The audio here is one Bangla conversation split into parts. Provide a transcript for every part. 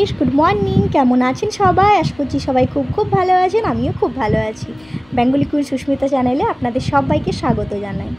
গাইস গুড মর্নিং কেমন আছেন সবাই? আশা করছি সবাই খুব খুব ভালো আছেন, আমিও খুব ভালো আছি। বেঙ্গলি কুইন সুস্মিতা চ্যানেলে আপনাদের সবাইকে স্বাগত জানাই।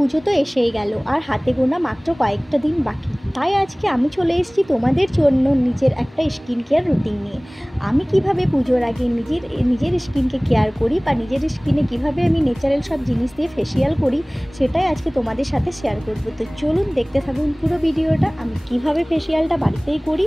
পুজো তো এসেই গেল, আর হাতে গোনা মাত্র কয়েকটা দিন বাকি। তাই আজকে আমি চলে এসেছি তোমাদের জন্য নিজের একটা স্কিন কেয়ার রুটিন নিয়ে। আমি কীভাবে পুজোর আগে নিজের নিজের স্কিনকে কেয়ার করি বা নিজের স্কিনে কীভাবে আমি ন্যাচারাল সব জিনিস দিয়ে ফেসিয়াল করি, সেটাই আজকে তোমাদের সাথে শেয়ার করব। তো চলুন দেখতে থাকুন পুরো ভিডিওটা, আমি কীভাবে ফেসিয়ালটা বাড়িতেই করি,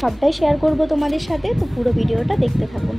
সবটাই শেয়ার করব তোমাদের সাথে, তো পুরো ভিডিওটা দেখতে থাকুন।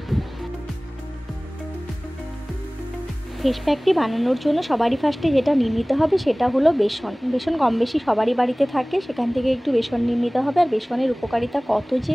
ফেস প্যাকটি বানানোর জন্য সবারই ফার্স্টে যেটা নিয়ে নিতে হবে সেটা হলো বেসন। বেসন কম বেশি সবারই বাড়িতে থাকে, সেখান থেকে একটু বেসন নিয়ে নিতে হবে। আর বেসনের উপকারিতা কত যে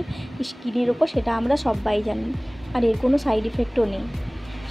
স্কিনের ওপর সেটা আমরা সবাই জানি, আর এর কোনো সাইড ইফেক্টও নেই।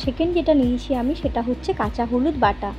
সেকেন্ড যেটা নিয়েছি আমি সেটা হচ্ছে কাঁচা হলুদ বাটা।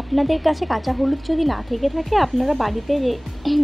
আপনাদের কাছে কাঁচা হলুদ যদি না থেকে থাকে, আপনারা বাড়িতে যে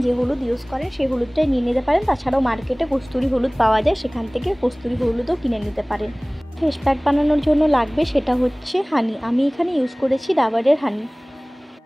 যে হলুদ ইউজ করেন, সেই হলুদটাই নিয়ে নিতে পারেন। তাছাড়াও মার্কেটে কস্তুরি হলুদ পাওয়া যায়, সেখান থেকে কস্তুরি হলুদও কিনে নিতে পারেন। ফেস প্যাক বানানোর জন্য লাগবে সেটা হচ্ছে হানি। আমি এখানে ইউজ করেছি ডাবারের হানি।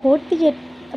ফোর্থ যে,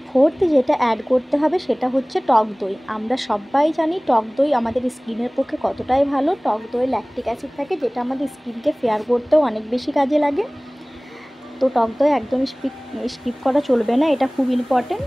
ফোর্থ যেটা অ্যাড করতে হবে সেটা হচ্ছে টক দই। আমরা সবাই জানি টক দই আমাদের স্কিনের পক্ষে কতটাই ভালো। টক দই ল্যাকটিক অ্যাসিড থাকে যেটা আমাদের স্কিনকে ফেয়ার করতেও অনেক বেশি কাজে লাগে। তো টক দই একদম স্কিপ স্কিপ করা চলবে না। এটা খুব ইম্পর্টেন্ট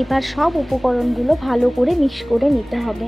এবার সব উপকরণগুলো ভালো করে মিক্স করে নিতে হবে।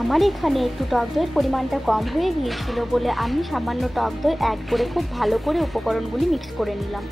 আমার এখানে একটু টক দইয়ের পরিমাণটা কম হয়ে গিয়েছিল বলে আমি সামান্য টক দই অ্যাড করে খুব ভালো করে উপকরণগুলি মিক্স করে নিলাম।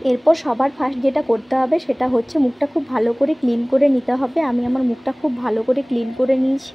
এরপর সবার ফার্স্ট যেটা করতে হবে সেটা হচ্ছে মুখটা খুব ভালো করে ক্লিন করে নিতে হবে। আমি আমার মুখটা খুব ভালো করে ক্লিন করে নিয়েছি।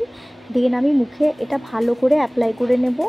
দেন আমি মুখে এটা ভালো করে অ্যাপ্লাই করে নেব।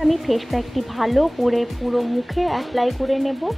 আমি ফেস প্যাকটি ভালো করে পুরো মুখে অ্যাপ্লাই করে নেব।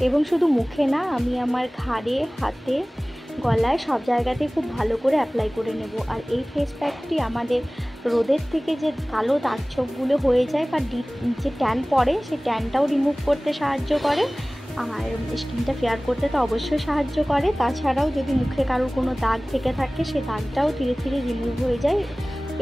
এবং শুধু মুখে না, আমি আমার ঘাড়ে, হাতে, গলায় সব জায়গাতে খুব ভালো করে অ্যাপ্লাই করে নেব। আর এই ফেস প্যাকটি আমাদের রোদের থেকে যে কালো দাগ ছোপগুলো হয়ে যায় বা যে ট্যান পড়ে, সেই ট্যানটাও রিমুভ করতে সাহায্য করে। আর স্কিনটা ফেয়ার করতে তো অবশ্যই সাহায্য করে। তাছাড়াও যদি মুখে কারোর কোনো দাগ থেকে থাকে সেই দাগটাও ধীরে ধীরে রিমুভ হয়ে যায়।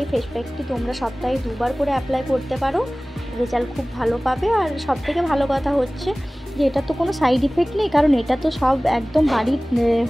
এই ফেস প্যাকটি তোমরা সপ্তাহে দুবার করে অ্যাপ্লাই করতে পারো। রেজাল্ট খুব ভালো পাবে। আর সব থেকে ভালো কথা হচ্ছে যে এটা তো কোনো সাইড ইফেক্ট নেই, কারণ এটা তো সব একদম বাড়ির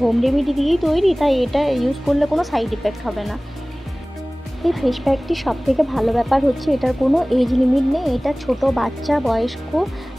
হোম রেমেডি দিয়েই তৈরি, তাই এটা ইউজ করলে কোনো সাইড ইফেক্ট হবে না। এই ফেস সব থেকে ভালো ব্যাপার হচ্ছে এটার কোনো এজ লিমিট নেই। এটা ছোট, বাচ্চা, বয়স্ক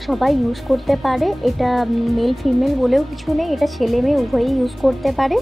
সবাই ইউজ করতে পারে। এটা মেল ফিমেল বলেও কিছু নেই। এটা ছেলে মেয়ে উভয়ই ইউজ করতে পারে।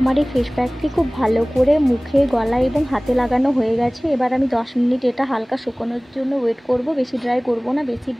আমার এই ফেস প্যাকটি খুব ভালো করে মুখে, গলায় এবং হাতে লাগানো হয়ে গেছে। এবার আমি দশ মিনিট এটা হালকা শুকোনোর জন্য ওয়েট করব। বেশি ড্রাই করব না, বেশি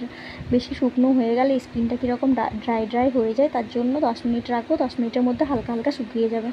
বেশি শুকনো হয়ে গেলে স্কিনটা কীরকম ড্রাই ড্রাই হয়ে যায়, তার জন্য দশ মিনিট রাখব। দশ মিনিটের মধ্যে হালকা হালকা শুকিয়ে যাবে।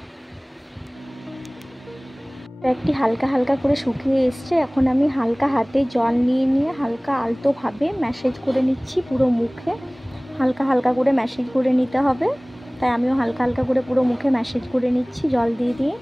প্যাকটি হালকা হালকা করে শুকিয়ে এসছে। এখন আমি হালকা হাতে জল নিয়ে নিয়ে হালকা আলতোভাবে ম্যাসেজ করে নিচ্ছি পুরো মুখে। হালকা হালকা করে ম্যাসেজ করে নিতে হবে। তাই আমিও হালকা হালকা করে পুরো মুখে ম্যাসেজ করে নিচ্ছি, জল দিয়ে দিয়ে।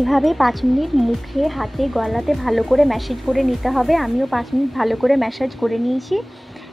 এভাবে পাঁচ মিনিট মুখে, হাতে, গলাতে ভালো করে ম্যাসেজ করে নিতে হবে। আমিও পাঁচ মিনিট ভালো করে ম্যাসাজ করে নিয়েছি।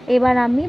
এবার আমি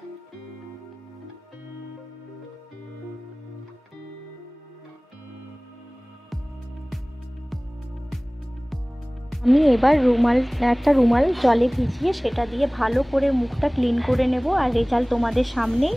আমি এবার রুমাল, একটা রুমাল জলে ভিজিয়ে সেটা দিয়ে ভালো করে মুখটা ক্লিন করে নেব আর রেজাল্ট তোমাদের সামনেই।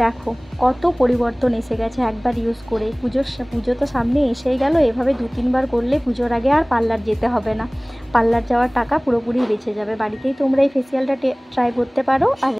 দেখো, কত পরিবর্তন এসে গেছে একবার ইউজ করে। পুজোর পুজো তো সামনে এসেই গেল, এভাবে দু, তিনবার করলে পুজোর আগে আর পার্লার যেতে হবে না। পার্লার যাওয়ার টাকা পুরোপুরি বেঁচে যাবে। বাড়িতেই তোমরা এই ফেসিয়ালটা ট্রাই করতে পারো আর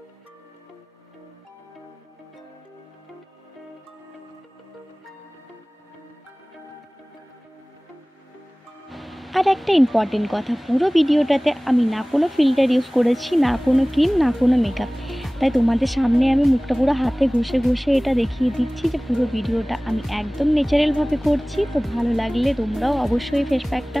আর একটা ইম্পর্টেন্ট কথা, পুরো ভিডিওটাতে আমি না কোনো ফিল্টার ইউজ করেছি, না কোনো ক্রিম না কোনো মেকআপ তাই তোমাদের সামনে আমি মুখটা পুরো হাতে ঘষে ঘষে এটা দেখিয়ে দিচ্ছি যে পুরো ভিডিওটা আমি একদম ন্যাচারালভাবে করছি। তো ভালো লাগলে তোমরাও অবশ্যই ফেস প্যাকটা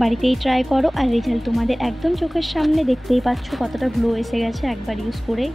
বাড়িতেই ট্রাই করো। আর রেজাল্ট তোমাদের একদম চোখের সামনে দেখতেই পাচ্ছ কতটা গ্লো এসে গেছে একবার ইউজ করে।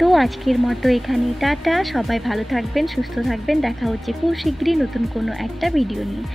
তো আজকের মতো এখানে টাটা। সবাই ভালো থাকবেন, সুস্থ থাকবেন। দেখা হচ্ছে খুব শীঘ্রই নতুন কোনো একটা ভিডিও নিয়ে।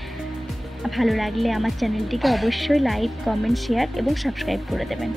ভালো লাগলে আমার চ্যানেলটিকে অবশ্যই লাইক কমেন্ট শেয়ার এবং সাবস্ক্রাইব করে দেবেন।